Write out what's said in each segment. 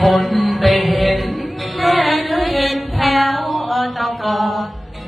คนไปเห็นแม่หรือเห็นแถวอตก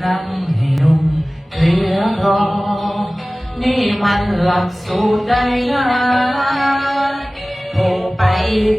นั่งให้นุ่มเคลียรอ นี่มันหลักสูตรได้ง่ายโทรไป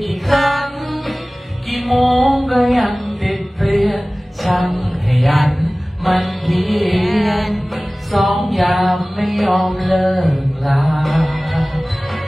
กี่ครั้ง กี่โมงก็ยังติดเปลี่ยช่างขยันมันเพียนสองยามไม่ยอมเลิกลา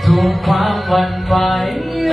ถูกความวันไหว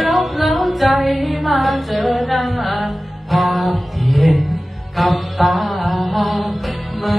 รับเ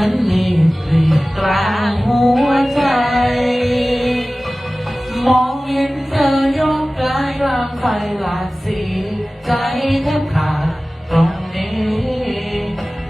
อนมีกรีกลางหัวใจ มองเห็นเธอยกกายกลางไฟหลากสี ใจแทบขาดตรงนี้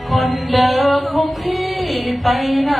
คนเดิมของพี่ไปไหน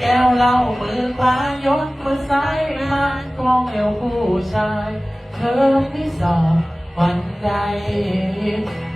แก้วเหล้ามือขวายกมือซ้ายมากลองเอวผู้ชาย เธอไม่สอบวันใด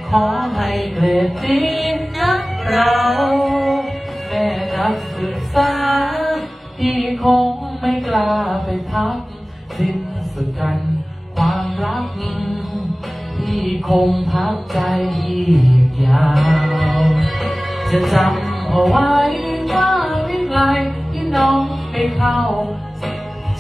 ขอให้เกรดดีนะเราแม่ นักศึกษา ที่คงไม่กล้าไปพัก สิ้นสุดกัน ความรัก ที่คงพักใจอีกยาว จะจำเอาไว้ว่าวิไลที่น้องไปเข้า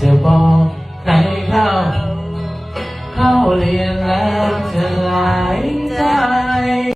จะบอก